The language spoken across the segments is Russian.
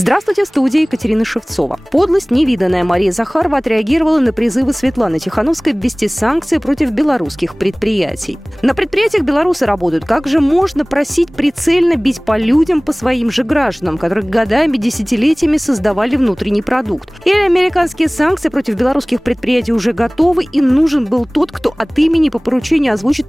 Здравствуйте, в студии Екатерина Шевцова. Подлость невиданная Мария Захарова отреагировала на призывы Светланы Тихановской ввести санкции против белорусских предприятий. На предприятиях белорусы работают. Как же можно просить прицельно бить по людям, по своим же гражданам, которые годами, десятилетиями создавали внутренний продукт? Или американские санкции против белорусских предприятий уже готовы, и нужен был тот, кто от имени по поручению озвучит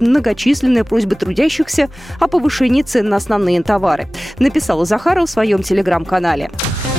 многочисленные просьбы трудящихся о повышении цен на основные товары, написала Захарова в своем телеграм-канале. Yeah.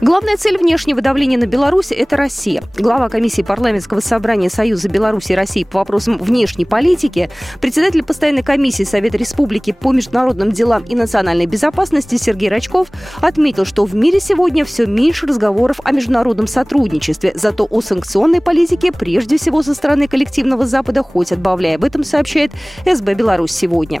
Главная цель внешнего давления на Беларусь – это Россия. Глава комиссии парламентского собрания Союза Беларуси и России по вопросам внешней политики, председатель постоянной комиссии Совета Республики по международным делам и национальной безопасности Сергей Рачков отметил, что в мире сегодня все меньше разговоров о международном сотрудничестве, зато о санкционной политике прежде всего со стороны коллективного Запада хоть отбавляя. Об этом сообщает СБ «Беларусь сегодня».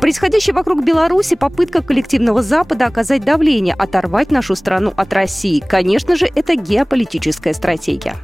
Происходящее вокруг Беларуси – попытка коллективного Запада оказать давление, оторвать нашу страну от России. Конечно же, это геополитическая стратегия.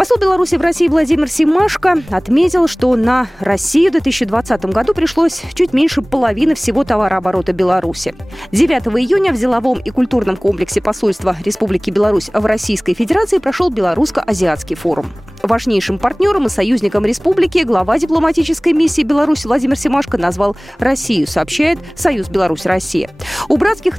Посол Беларуси в России Владимир Симашко отметил, что на Россию в 2020 году пришлось чуть меньше половины всего товарооборота Беларуси. 9 июня в деловом и культурном комплексе посольства Республики Беларусь в Российской Федерации прошел Белорусско-Азиатский форум. Важнейшим партнером и союзником республики глава дипломатической миссии Беларуси Владимир Семашко назвал Россию, сообщает Союз Беларусь-Россия. У братских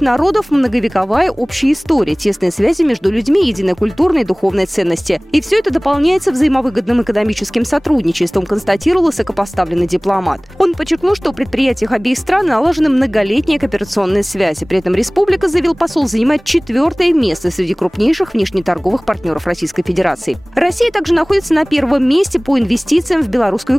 народов многовековая общая история, тесные связи между людьми, единая культурная и духовная ценности. И все это дополняется взаимовыгодным экономическим сотрудничеством, констатировал высокопоставленный дипломат. Он подчеркнул, что у предприятиях обеих стран налажены многолетние кооперационные связи. При этом республика, заявил посол, занимает четвертое место среди крупнейших внешнеторговых партнеров Российской Федерации. Россия также находится находится на первом месте по инвестициям в белорусскую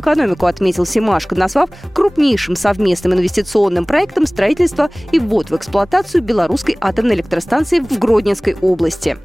экономику, отметил Симашко, назвав крупнейшим совместным инвестиционным проектом строительства и ввод в эксплуатацию белорусской атомной электростанции в Гродненской области.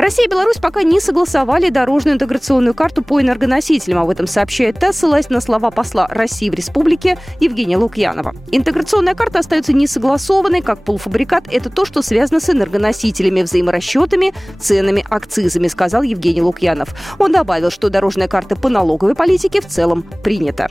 Россия и Беларусь пока не согласовали дорожную интеграционную карту по энергоносителям. Об этом сообщает ТАСС, ссылаясь на слова посла России в республике Евгения Лукьянова. Интеграционная карта остается несогласованной, как полуфабрикат. Это то, что связано с энергоносителями, взаиморасчетами, ценами, акцизами, сказал Евгений Лукьянов. Он добавил, что дорожная карта по налоговой политике в целом принята.